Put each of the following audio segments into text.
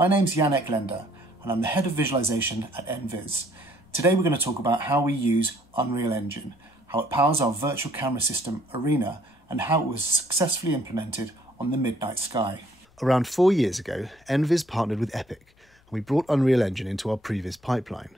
My name's Janek Lender and I'm the Head of Visualization at NVIZ. Today we're going to talk about how we use Unreal Engine, how it powers our virtual camera system Arena and how it was successfully implemented on the Midnight Sky. Around four years ago, NVIZ partnered with Epic and we brought Unreal Engine into our previs pipeline.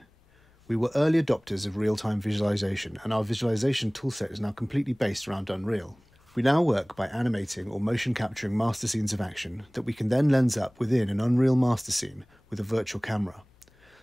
We were early adopters of real-time visualization and our visualization toolset is now completely based around Unreal. We now work by animating or motion capturing master scenes of action that we can then lens up within an Unreal master scene with a virtual camera.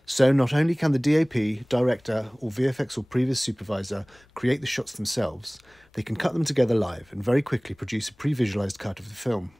So not only can the DOP, director, or VFX or previs supervisor create the shots themselves, they can cut them together live and very quickly produce a pre-visualized cut of the film.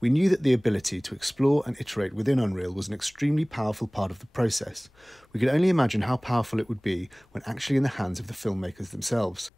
We knew that the ability to explore and iterate within Unreal was an extremely powerful part of the process. We could only imagine how powerful it would be when actually in the hands of the filmmakers themselves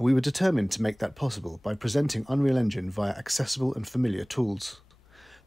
and we were determined to make that possible by presenting Unreal Engine via accessible and familiar tools.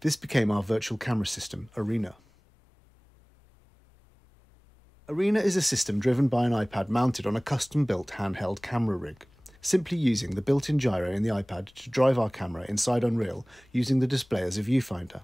This became our virtual camera system, Arena. Arena is a system driven by an iPad mounted on a custom-built handheld camera rig, simply using the built-in gyro in the iPad to drive our camera inside Unreal using the display as a viewfinder.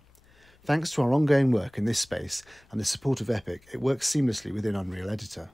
Thanks to our ongoing work in this space and the support of Epic, it works seamlessly within Unreal Editor.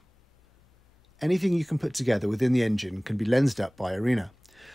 Anything you can put together within the engine can be lensed up by Arena.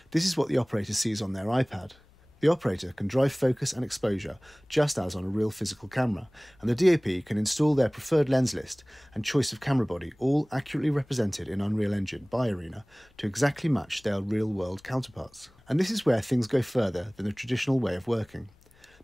This is what the operator sees on their iPad. The operator can drive focus and exposure just as on a real physical camera, and the DOP can install their preferred lens list and choice of camera body, all accurately represented in Unreal Engine by Arena to exactly match their real world counterparts. And this is where things go further than the traditional way of working.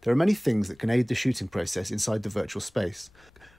There are many things that can aid the shooting process inside the virtual space,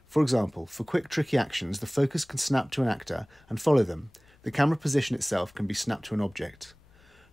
for example, for quick tricky actions, the focus can snap to an actor and follow them. The camera position itself can be snapped to an object.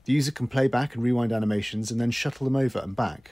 The user can play back and rewind animations and then shuttle them over and back.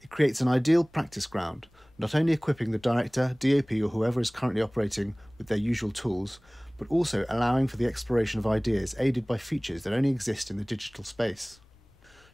It creates an ideal practice ground, not only equipping the director, DOP or whoever is currently operating with their usual tools, but also allowing for the exploration of ideas aided by features that only exist in the digital space.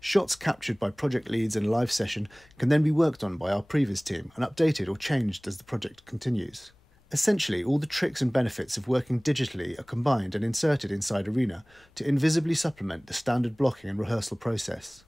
Shots captured by project leads in a live session can then be worked on by our previs team and updated or changed as the project continues. Essentially, all the tricks and benefits of working digitally are combined and inserted inside Arena to invisibly supplement the standard blocking and rehearsal process.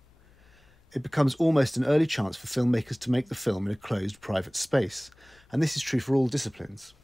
It becomes almost an early chance for filmmakers to make the film in a closed private space, and this is true for all disciplines.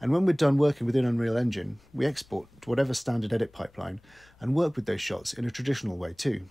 And when we're done working within Unreal Engine, we export to whatever standard edit pipeline and work with those shots in a traditional way too.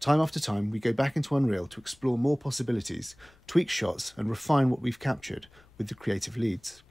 Time after time, we go back into Unreal to explore more possibilities, tweak shots, and refine what we've captured with the creative leads.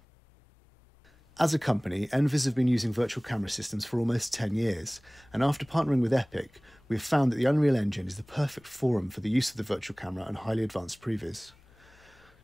As a company, NVIZ have been using virtual camera systems for almost 10 years, and after partnering with Epic, we have found that the Unreal Engine is the perfect forum for the use of the virtual camera and highly advanced previs.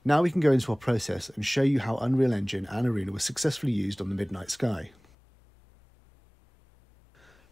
Now we can go into our process and show you how Unreal Engine and Arena were successfully used on the Midnight Sky.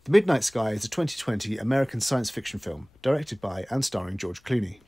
The Midnight Sky is a 2020 American science fiction film directed by and starring George Clooney.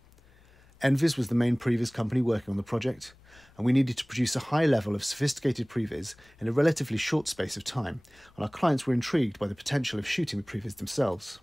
NVIZ was the main previs company working on the project, and we needed to produce a high level of sophisticated previs in a relatively short space of time, and our clients were intrigued by the potential of shooting the previs themselves.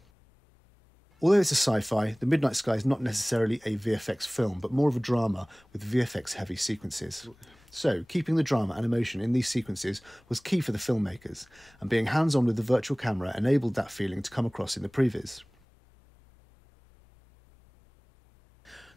Although it's a sci-fi, The Midnight Sky is not necessarily a VFX film, but more of a drama with VFX-heavy sequences. So, keeping the drama and emotion in these sequences was key for the filmmakers, and being hands on with the virtual camera enabled that feeling to come across in the previs.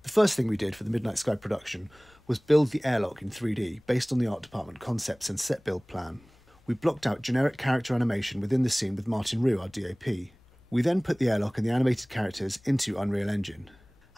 The first thing we did for the Midnight Sky production was build the airlock in 3D based on the art department concepts and set build plan. We blocked out generic character animation within the scene with Martin Ruhe, our DOP. We then put the airlock and the animated characters into Unreal Engine.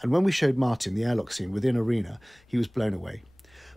And when we showed Martin the airlock scene within Arena, he was blown away.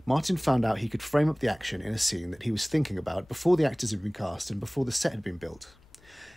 Martin found out he could frame up the action in a scene that he was thinking about before the actors had been cast and before the set had been built.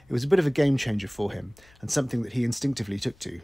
It was a bit of a game changer for him, and something that he instinctively took to.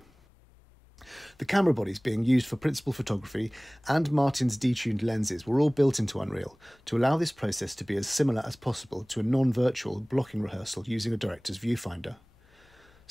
The camera bodies being used for principal photography and Martin's detuned lenses were all built into Unreal to allow this process to be as similar as possible to a non-virtual blocking rehearsal using a director's viewfinder.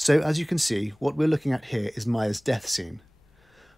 So as you can see, what we're looking at here is Maya's death scene,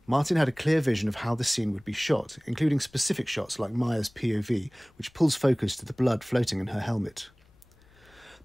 Martin had a clear vision of how the scene would be shot, including specific shots like Maya's POV, which pulls focus to the blood floating in her helmet.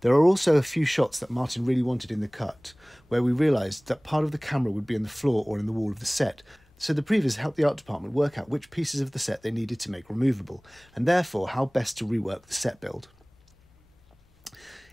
There are also a few shots that Martin really wanted in the cut, where we realised that part of the camera would be in the floor or in the wall of the set, so the previs helped the art department work out which pieces of the set they needed to make removable, and therefore how best to rework the set build.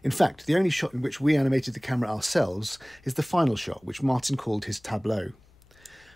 In fact, the only shot in which we animated the camera ourselves is the final shot, which Martin called his tableau.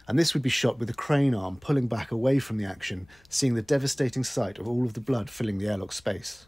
and this would be shot with a crane arm pulling back away from the action, seeing the devastating sight of all of the blood filling the airlock space.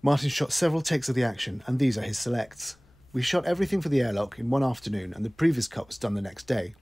Martin shot several takes of the action, and these are his selects. We shot everything for the airlock in one afternoon, and the previs cut was done the next day.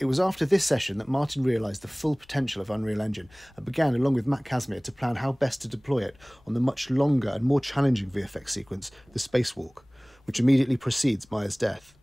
It was after this session that Martin realised the full potential of Unreal Engine and began, along with Matt Kasmir, to plan how best to deploy it on the much longer and more challenging VFX sequence, the spacewalk, which immediately precedes Maya's death.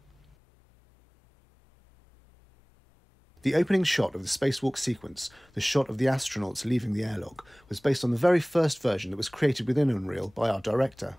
The opening shot of the spacewalk sequence, the shot of the astronauts leaving the airlock, was based on the very first version that was created within Unreal by our director.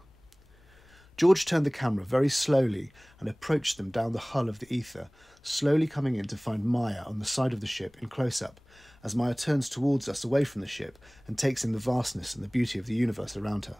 George turned the camera very slowly and approached them down the hull of the Aether, slowly coming in to find Maya on the side of the ship in close up, as Maya turns towards us away from the ship and takes in the vastness and the beauty of the universe around her.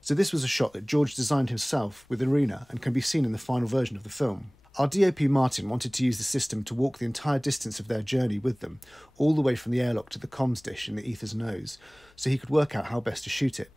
So, this was a shot that George designed himself with Arena and can be seen in the final version of the film. Our DOP Martin wanted to use the system to walk the entire distance of their journey with them, all the way from the airlock to the comms dish in the Aether's nose, so he could work out how best to shoot it.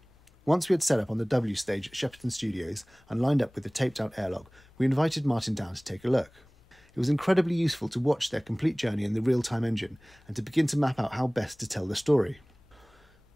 Once we had set up on the W stage at Shepperton Studios and lined up with the taped out airlock, we invited Martin down to take a look. It was incredibly useful to watch their complete journey in the real time engine and to begin to map out how best to tell the story.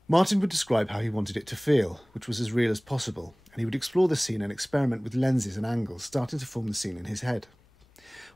Martin would describe how he wanted it to feel, which was as real as possible, and he would explore the scene and experiment with lenses and angles, starting to form the scene in his head.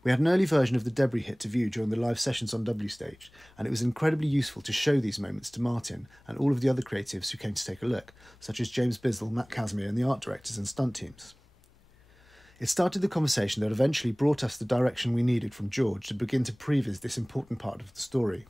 We had an early version of the debris hit to view during the live sessions on W Stage, and it was incredibly useful to show these moments to Martin and all of the other creatives who came to take a look, such as James Bissell, Matt Kasmir, and the art directors and stunt teams. It started the conversation that eventually brought us the direction we needed from George to begin to previs this important part of the story.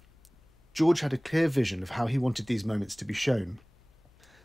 George had a clear vision of how he wanted these moments to be shown.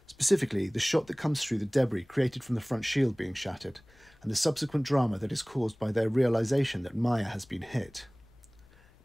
Specifically, the shot that comes through the debris created from the front shield being shattered, and the subsequent drama that is caused by their realization that Maya has been hit.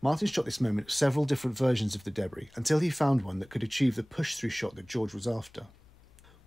Martin shot this moment several different versions of the debris until he found one that could achieve the push through shot that George was after.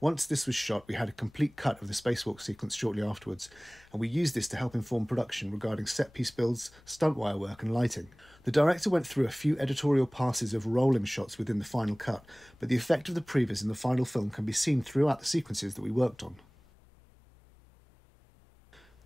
Once this was shot, we had a complete cut of the spacewalk sequence shortly afterwards, and we used this to help inform production regarding set piece builds, stunt wire work, and lighting. The director went through a few editorial passes of rolling shots within the final cut, but the effect of the previs in the final film can be seen throughout the sequences that we worked on.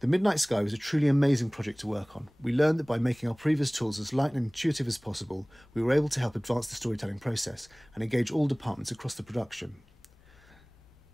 The Midnight Sky was a truly amazing project to work on. We learned that by making our previs tools as light and intuitive as possible, we were able to help advance the storytelling process and engage all departments across the production.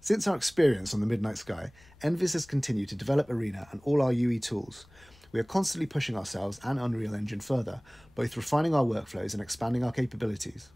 Since our experience on the Midnight Sky, NVIZ has continued to develop Arena and all our UE tools. We are constantly pushing ourselves and Unreal Engine further, both refining our workflows and expanding our capabilities.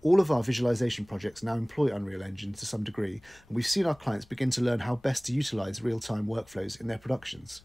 All of our visualization projects now employ Unreal Engine to some degree, and we've seen our clients begin to learn how best to utilize real time workflows in their productions.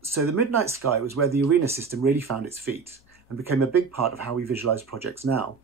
So, the Midnight Sky was where the Arena system really found its feet and became a big part of how we visualize projects now.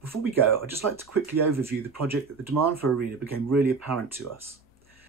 Before we go, I'd just like to quickly overview the project that the demand for Arena became really apparent to us.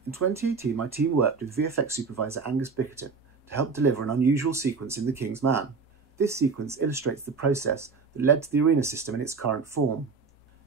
In 2018, my team worked with VFX supervisor Angus Bickerton to help deliver an unusual sequence in The King's Man. This sequence illustrates the process led to the arena system in its current form.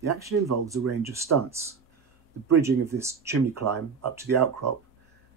The action involves a range of stunts, the bridging of this chimney climb up to the outcrop,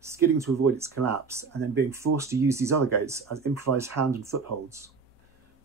skidding to avoid its collapse, and then being forced to use these other goats as improvised hand and footholds.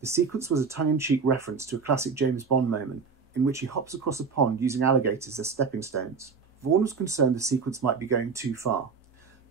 The sequence was a tongue-in-cheek reference to a classic James Bond moment in which he hops across a pond using alligators as stepping stones. Vaughn was concerned the sequence might be going too far.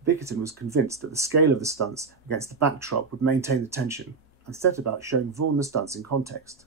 Bickerton was convinced that the scale of the stunts against the backdrop would maintain the tension, and set about showing Vaughn the stunts in context.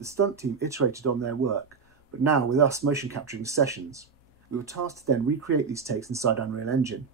The stunt team iterated on their work, but now with us motion capturing sessions, we were tasked to then recreate these takes inside Unreal Engine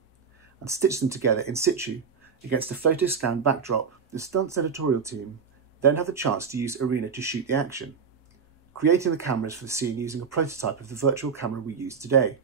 and stitch them together in situ against a photo scanned backdrop. The stunts editorial team then had the chance to use Arena to shoot the action, creating the cameras for the scene using a prototype of the virtual camera we use today.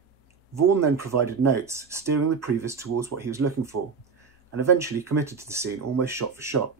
Vaughn then provided notes, steering the previs towards what he was looking for, and eventually committed to the scene almost shot for shot.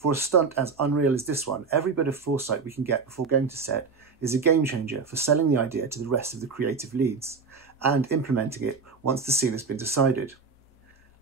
For a stunt as unreal as this one, every bit of foresight we can get before going to set is a game changer for selling the idea to the rest of the creative leads and implementing it once the scene has been decided.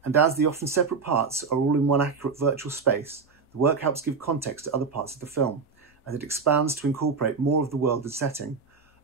And as the often separate parts are all in one accurate virtual space, the work helps give context to other parts of the film, as it expands to incorporate more of the world and setting.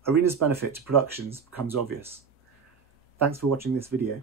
Arena's benefit to productions becomes obvious. Thanks for watching this video.